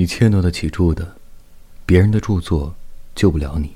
你怯懦的起住的，别人的著作救不了你。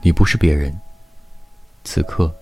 你不是别人。此刻，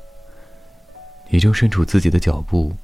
你正身处自己的脚步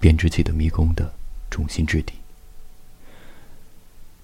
编织起的迷宫的中心之地。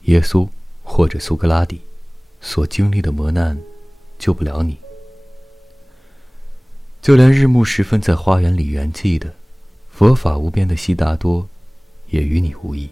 耶稣或者苏格拉底所经历的磨难，救不了你。就连日暮时分在花园里圆寂的佛法无边的悉达多，也与你无异。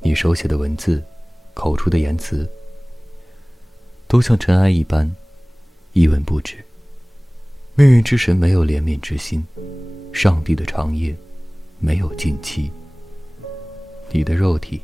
你手写的文字，口出的言辞，都像尘埃一般，一文不值。命运之神没有怜悯之心，上帝的长夜没有尽期。你的肉体，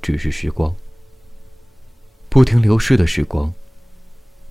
只是时光，不停流逝的时光。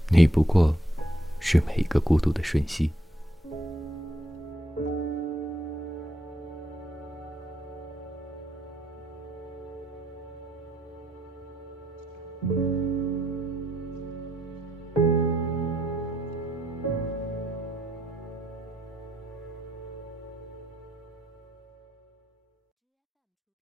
你不过，是每一个孤独的瞬息。